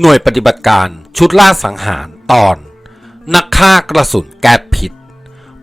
หน่วยปฏิบัติการชุดล่าสังหารตอน นักฆ่ากระสุนแก๊สพิษ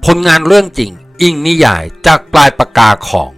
ผลงานเรื่องจริงอิงนิยายจากปลายปากกาของ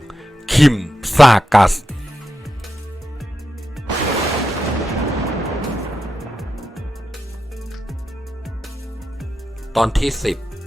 คิมซากัส ตอนที่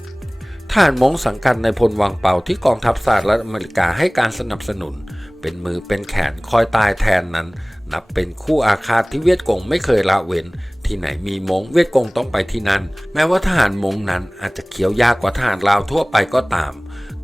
10 ทหารมงสังกัดในพลวังเป่าที่กองทัพสหรัฐอเมริกาให้การสนับสนุน เป็นมือเป็นแขนคอยตายแทนนั้น นับเป็นคู่อาฆาตที่เวียดกงไม่เคยละเว้น ที่ไหนมีมงเวียดกงต้องไปที่นั่น แม้ว่าทหารมงนั้นอาจจะเขียวยากกว่าทหารลาวทั่วไปก็ตาม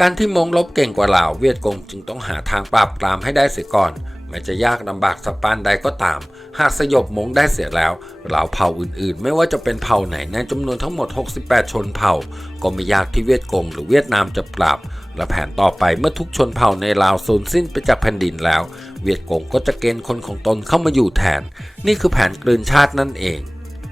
การที่มงลบเก่งกว่าลาวเวียดกงจึงต้องหาทางปราบปรามให้ได้เสียก่อน แม้จะยากลำบากสักปานใดก็ตาม หากสยบมงได้เสียแล้วเหล่าเผ่าอื่นๆ ไม่ว่าจะเป็นเผ่าไหนในจำนวนทั้งหมด 68 ชนเผ่า ก็ไม่ยากที่เวียดกงหรือเวียดนามจะปราบและแผนต่อไปเมื่อทุกชนเผ่าในลาวสูญสิ้นไปจากแผ่นดินแล้ว เวียดกงก็จะเกณฑ์คนของตนเข้ามาอยู่แทน นี่คือแผนกลืนชาตินั่นเอง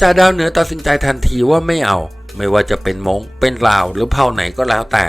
จ่าดาวเหนือตัดสินใจทันทีว่าไม่เอา ไม่ว่าจะเป็นมงเป็นลาวหรือเผ่าไหนก็แล้วแต่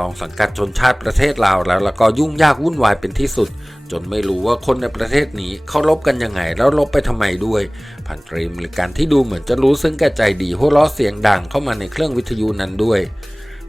ลองสังกัดชนชาติประเทศลาวแล้วแล้วก็ยุ่งยากวุ่นวายเป็นที่สุด จนไม่รู้ว่าคนในประเทศนี้เขาลบกันยังไง แล้วลบไปทำไมด้วยพันตรีมหรือการที่ดูเหมือนจะรู้ซึ่งแก่ใจดีหัวเราะเสียงดังเข้ามาในเครื่องวิทยุนั้นด้วย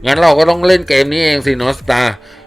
งั้นเราก็ต้องเล่นเกมนี้เองสินอสตา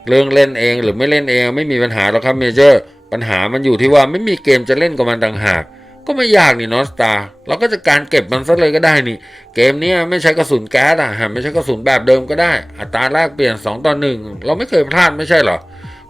เรื่องเล่นเองหรือไม่เล่นเองไม่มีปัญหาหรอกครับเมเจอร์ปัญหามันอยู่ที่ว่าไม่มีเกมจะเล่นกับมันต่างหาก ก็ไม่ยากนี่นอสตาเราก็จะการเก็บมันซะเลยก็ได้นี่ เกมนี้ไม่ใช้กระสุนแก๊สอะไม่ใช้กระสุนแบบเดิมก็ได้ อัตราแลกเปลี่ยน 2 ต่อ 1 เราไม่เคยพลาดไม่ใช่เหรอ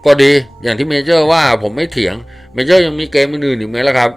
ก็ดีอย่างที่เมเจอร์ว่าผมไม่เถียง เมเจอร์ยังมีเกมอื่นอีกไหมล่ะครับ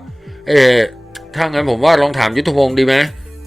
เออถ้างั้นผมว่าลองถามยุทธพงศ์ดีไหม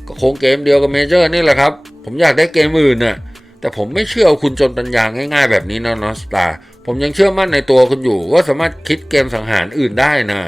ก็คงเกมเดียวกับเมเจอร์นี่แหละครับ ผมอยากได้เกมอื่นน่ะแต่ผมไม่เชื่อคุณจนปัญญาง่ายๆแบบนี้นะนอสตาผมยังเชื่อมั่นในตัวคุณอยู่ว่าสามารถคิดเกมสังหารอื่นได้นะ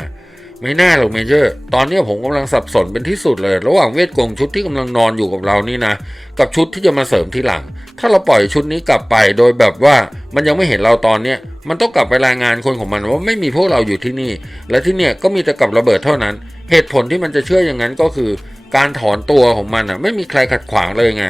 ไม่น่าหรอกเมเจอร์ ตอนนี้ผมกำลังสับสนเป็นที่สุดเลย ระหว่างเวทกงชุดที่กำลังนอนอยู่กับเรานี่นะ กับชุดที่จะมาเสริมทีหลัง ถ้าเราปล่อยชุดนี้กลับไปโดยแบบว่ามันยังไม่เห็นเราตอนเนี้ยมันต้องกลับไปรายงานคนของมันว่าไม่มีพวกเราอยู่ที่นี่ และที่เนี่ยก็มีแต่กับระเบิดเท่านั้น เหตุผลที่มันจะเชื่ออย่างนั้นก็คือ การถอนตัวของมันอะไม่มีใครขัดขวางเลยไง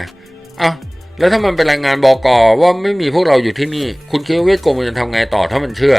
เอ้าแล้วถ้ามันเป็นรายงานบอกอว่าไม่มีพวกเราอยู่ที่นี่ คุณคิดว่าเวทกรมมันจะทำไงต่อถ้ามันเชื่อ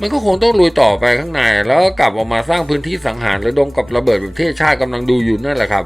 มันก็คงต้องลุยต่อไปข้างใน แล้วก็กลับออกมาสร้างพื้นที่สังหารระดมกับระเบิดแบบที่ชาติกำลังดูอยู่นั่นแหละครับ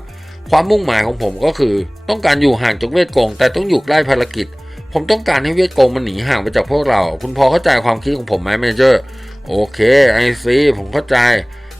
ความมุ่งหมายของผมก็คือ ต้องการอยู่ห่างจากเวทกง แต่ต้องอยู่ใกล้ภารกิจ ผมต้องการให้เวทกงมันหนีห่างไปจากพวกเรา คุณพอเข้าใจความคิดของผมไหมเมเจอร์โอเคไอซีผมเข้าใจ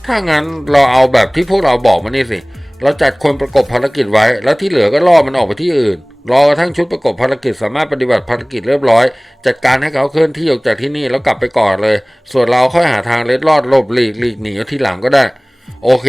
ถ้างั้นเราเอาแบบที่พวกเราบอกมานี่สิ เราจัดคนประกบภารกิจไว้ แล้วที่เหลือก็ล่อมันออกไปที่อื่น รอกระทั่งชุดประกบภารกิจสามารถปฏิบัติภารกิจเรียบร้อย จัดการให้เขาเคลื่อนที่ออกจากที่นี่แล้วกลับไปก่อนเลย ส่วนเราค่อยหาทางเล็ดลอดหลบหลีกหลีกหนีที่หลังก็ได้ โอเค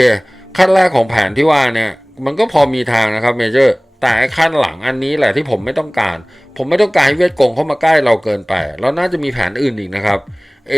ขั้นแรกของแผนที่ว่าเนี่ย มันก็พอมีทางนะครับเมเจอร์แต่ขั้นหลังอันนี้แหละที่ผมไม่ต้องการ ผมไม่ต้องการให้เวทกงเข้ามาใกล้เราเกินไปเราน่าจะมีแผนอื่นอีกนะครับ เอ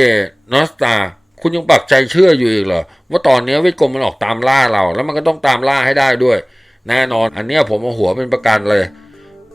นอสตาคุณยังปักใจเชื่ออยู่อีกเหรอว่าตอนนี้เวทกรมมันออกตามล่าเรา แล้วมันก็ต้องตามล่าให้ได้ด้วย แน่นอน อันนี้ผมเอาหัวเป็นประกันเลย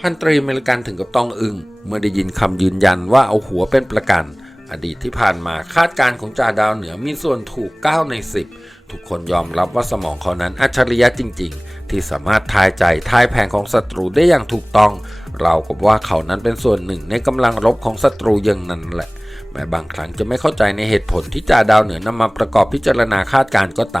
พันตรีเมริกันถึงกับต้องอึง้งเมื่อได้ยินคำยืนยันว่าเอาหัวเป็นประกัน อดีตที่ผ่านมาคาดการณ์ของจ่าดาวเหนือมีส่วนถูก 9 ใน 10 ทุกคนยอมรับว่าสมองเขานั้นอัจฉริยะจริง ๆ ที่สามารถทายใจทายแผนของศัตรูได้อย่างถูกต้อง เรากับว่าเขานั้นเป็นส่วนหนึ่งในกำลังรบของศัตรูอย่างนั้นแหละ แม้บางครั้งจะไม่เข้าใจในเหตุผลที่จ่าดาวเหนือนำมาประกอบพิจารณาคาดการณ์ก็ต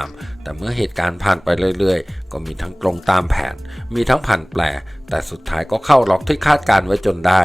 าม แต่เมื่อเหตุการณ์ผ่านไปเรื่อยๆ ก็มีทั้งตรงตามแผน มีทั้งผันแปร แต่สุดท้ายก็เข้าล็อกที่คาดการไว้จนได้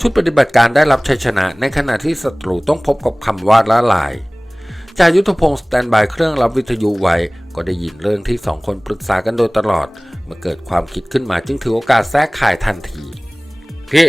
ชุดปฏิบัติการได้รับชัยชนะ ในขณะที่ศัตรูต้องพบกับคำว่าละลายจ่ายุทธพงศ์สแตนบายเครื่องรับวิทยุไว้ ก็ได้ยินเรื่องที่สองคนปรึกษากันโดยตลอด เมื่อเกิดความคิดขึ้นมาจึงถือโอกาสแทรกข่ายทันที พี่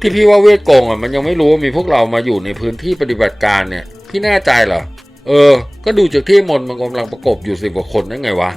ที่พี่ว่าเวทโกงอะมันยังไม่รู้ว่ามีพวกเรามาอยู่ในพื้นที่ปฏิบัติการเนี่ย พี่แน่ใจเหรอ เออ ก็ดูจากที่มนต์มันกำลังประกบอยู่สิบกว่าคนนั่นไงวะ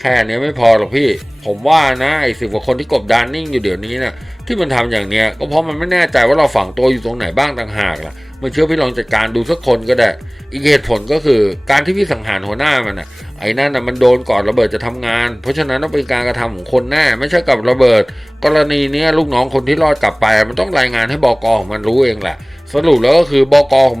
แค่เนี้ยไม่พอหรอกพี่ ผมว่านะไอ้สิบกว่าคนที่กบดานนิ่งอยู่เดี๋ยวนี้น่ะที่มันทำอย่างเนี้ยก็เพราะมันไม่แน่ใจว่าเราฝังตัวอยู่ตรงไหนบ้างต่างหากล่ะ มันเชื่อพี่ลองจัดการดูสักคนก็ได้ อีกเหตุผลก็คือการที่พี่สังหารหัวหน้ามันอะ ไอ้นั่นน่ะมันโดนก่อนระเบิดจะทำงาน เพราะฉะนั้นต้องเป็นการกระทำของคนแน่ไม่ใช่กับระเบิด กรณีเนี้ยลูกน้องคนที่รอดกลับไป มันต้องรายงานให้บกของมันรู้เองแหละ สรุปแล้วก็คือบกของ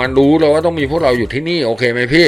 มันรู้เลยว่าต้องมีพวกเราอยู่ที่นี่โอเคไหมพี่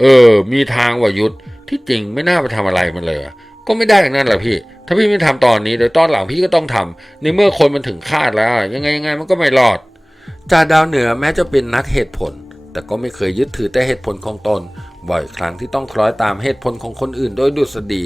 เออ มีทางว่ายุทธที่จริงไม่น่าไปทำอะไรมันเลยก็ไม่ได้อย่างนั้นแหละพี่ ถ้าพี่ไม่ทำตอนนี้เดี๋ยวตอนหลังพี่ก็ต้องทำในเมื่อคนมันถึงคาดแล้ว ยังไงยังไงมันก็ไม่รอดจ่าดาวเหนือแม้จะเป็นนักเหตุผล แต่ก็ไม่เคยยึดถือแต่เหตุผลของตน บ่อยครั้งที่ต้องคล้อยตามเหตุผลของคนอื่นโดยดุษฎี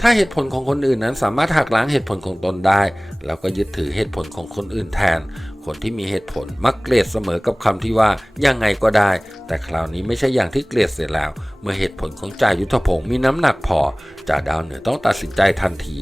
ถ้าเหตุผลของคนอื่นนั้นสามารถหักล้างเหตุผลของตนได้แล้วก็ยึดถือเหตุผลของคนอื่นแทน คนที่มีเหตุผลมักเกลียดเสมอกับคำที่ว่ายังไงก็ได้ แต่คราวนี้ไม่ใช่อย่างที่เกลียดเสียแล้ว เมื่อเหตุผลของจ่ายุทธพงศ์มีน้ำหนักพอจ่าดาวเหนือต้องตัดสินใจทันที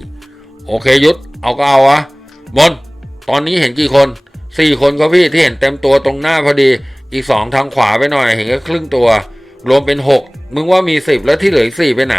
โอเคยุทธเอาก็เอาวะบนตอนนี้เห็นกี่คนสี่คนก็พี่ที่เห็นเต็มตัวตรงหน้าพอดี อีกสองทางขวาไปหน่อยเห็นแค่ครึ่งตัว รวมเป็นหกมึงว่ามีสิบแล้วที่เหลืออีกสี่ไปไหน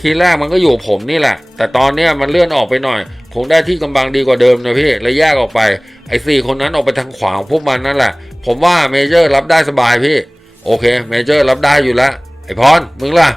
ทีแรกมันก็อยู่ผมนี่แหละ แต่ตอนเนี้ยมันเลื่อนออกไปหน่อย คงได้ที่กำบังดีกว่าเดิมนะพี่เลยแยกออกไปไอ้สี่คนนั้นออกไปทางขวาของพวกมันนั่นแหละ ผมว่าเมเจอร์รับได้สบายพี่ โอเค เมเจอร์รับได้อยู่แล้วไอ้พรมึงล่ะ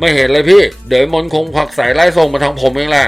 ไม่เห็นเลยพี่ เดี๋ยวมนคงผลักสายไล่ส่งมาทางผมเองแหละ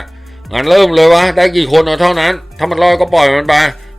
งั้นเริ่มเลยวะได้กี่คนเอาเท่านั้น ถ้ามันลอยก็ปล่อยมันไป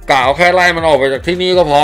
กะเอาแค่ไล่มันออกไปจากที่นี่ก็พอ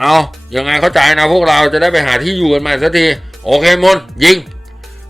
เอายังไงเข้าใจนะพวกเราจะได้ไปหาที่อยู่กันใหม่สักที โอเคมนยิง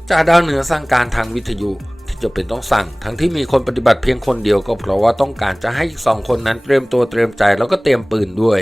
จ่าดาวเหนือสั่งการทางวิทยุที่จะเป็นต้องสั่ง ทั้งที่มีคนปฏิบัติเพียงคนเดียวก็เพราะว่าต้องการจะให้อีกสองคนนั้นเตรียมตัวเตรียมใจแล้วก็เตรียมปืนด้วย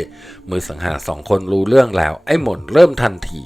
มือสังหารสองคนรู้เรื่องแล้ว ไอ้หมนเริ่มทันที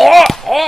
อ้ออ้อ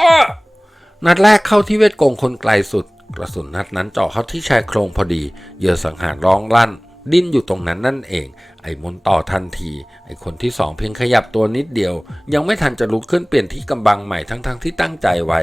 นัดแรกเข้าที่เวทกงคนไกลสุด กระสุนนัดนั้นเจาะเข้าที่ชายโครงพอดีเหยื่อสังหารร้องลั่น ดิ้นอยู่ตรงนั้นนั่นเอง ไอ้มนต่อทันที ไอ้คนที่สองเพียงขยับตัวนิดเดียว ยังไม่ทันจะลุกขึ้นเปลี่ยนที่กำบังใหม่ทั้งๆทที่ตั้งใจไว้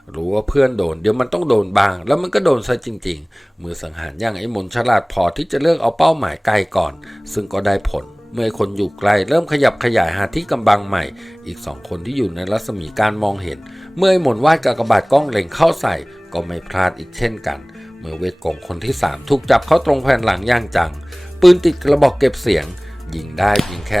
รู้ว่าเพื่อนโดนเดี๋ยวมันต้องโดนบาง แล้วมันก็โดนซะจริง ๆ มือสังหารย่างไอ้มนฉลาดพอที่จะเลือกเอาเป้าหมายไกลก่อน ซึ่งก็ได้ผลเมื่อคนอยู่ไกลเริ่มขยับขยายหาที่กำบังใหม่ อีกสองคนที่อยู่ในรัศมีการมองเห็น เมื่อไอ้หมนวาดกากบาดกล้องเล็งเข้าใส่ ก็ไม่พลาดอีกเช่นกัน มือเวทกงคนที่สามถูกจับเข้าตรงแผ่นหลังย่างจัง ปืนติดกระบอกเก็บเสียง ยิงได้ยิงแค่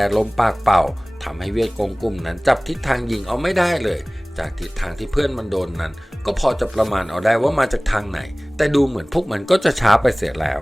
ล้มปากเป่าทำให้เวทกงกลุ่มนั้นจับทิศทางยิงเอาไม่ได้เลย จากทิศทางที่เพื่อนมันโดนนั้น ก็พอจะประมาณเอาได้ว่ามาจากทางไหน แต่ดูเหมือนพวกมันก็จะช้าไปเสียแล้ว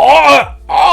อ้ออ้อ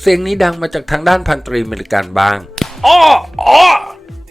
เสียงนี้ดังมาจากทางด้านพันตรีเมริกันบ้างอ้ออ้อ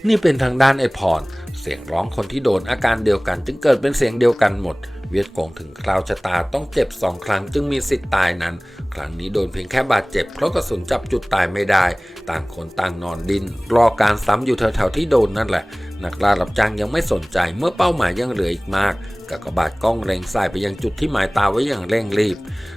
นี่เป็นทางด้านไอพรเสียงร้องคนที่โดนอาการเดียวกัน จึงเกิดเป็นเสียงเดียวกันหมด เวียดกงถึงคราวชะตาต้องเจ็บสองครั้งจึงมีสิทธิ์ตายนั้น ครั้งนี้โดนเพียงแค่บาดเจ็บเพราะกระสุนจับจุดตายไม่ได้ ต่างคนต่างนอนดิน รอการซ้ำอยู่แถวๆที่โดนนั่นแหละ นักล่ารับจ้างยังไม่สนใจเมื่อเป้าหมายยังเหลืออีกมากกากบาดกล้องเล็งใส่ไปยังจุดที่หมายตาไว้อย่างเร่งรีบ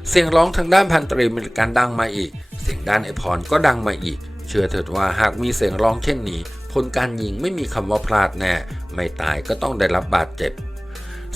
เสียงร้องทางด้านพันตรีมีการดังมาอีก เสียงด้านไอพรก็ดังมาอีก เชื่อเถิดว่าหากมีเสียงร้องเช่นนี้ผลการยิงไม่มีคำว่าพลาดแน่ ไม่ตายก็ต้องได้รับบาดเจ็บ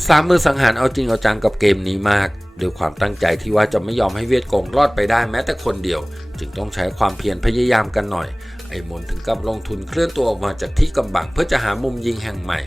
สามมือสังหารเอาจริงเอาจังกับเกมนี้มากด้วยความตั้งใจที่ว่าจะไม่ยอมให้เวียดกงรอดไปได้แม้แต่คนเดียว จึงต้องใช้ความเพียรพยายามกันหน่อย ไอ้มนถึงกับลงทุนเคลื่อนตัวออกมาจากที่กำบังเพื่อจะหามุมยิงแห่งใหม่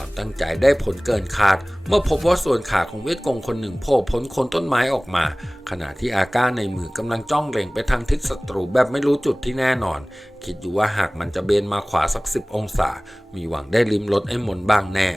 ความตั้งใจได้ผลเกินคาด เมื่อพบว่าส่วนขาของเวทกงคนหนึ่งโผล่พ้นคนต้นไม้ออกมา ขณะที่อาก้าในมือกำลังจ้องเล็งไปทางทิศศัตรูแบบไม่รู้จุดที่แน่นอน คิดอยู่ว่าหากมันจะเบนมาขวาสักสิบองศา มีหวังได้ลิมรถไอ้มนบ้างแน่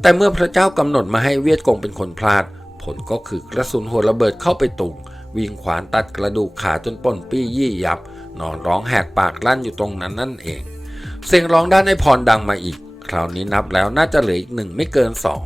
แต่เมื่อพระเจ้ากำหนดมาให้เวียดกงเป็นคนพลาด ผลก็คือกระสุนหัวระเบิดเข้าไปตุงวิ่งขวานตัดกระดูกขาจนป่นปี้ยี่ยับ นอนร้องแหกปากลั่นอยู่ตรงนั้นนั่นเอง เสียงร้องด้านไอพรดังมาอีก ราวนี้นับแล้วน่าจะเหลืออีกหนึ่งไม่เกินสอง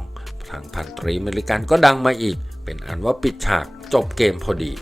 ทางพันตรีเมริกันก็ดังมาอีก เป็นอันว่าปิดฉากจบเกมพอดี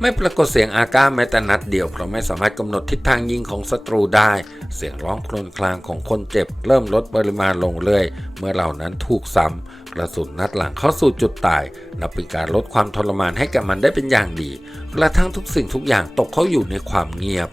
ไม่ปรากฏเสียงอาก้าแม้แต่นัดเดียวเพราะไม่สามารถกำหนดทิศทางยิงของศัตรูได้ เสียงร้องครวญครางของคนเจ็บ เริ่มลดปริมาณลงเรื่อย เมื่อเหล่านั้นถูกซ้ำกระสุนนัดหลังเข้าสู่จุดตาย นับเป็นการลดความทรมานให้กับมันได้เป็นอย่างดีกระทั่งทุกสิ่งทุกอย่างตกเข้าอยู่ในความเงียบ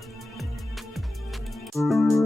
thank you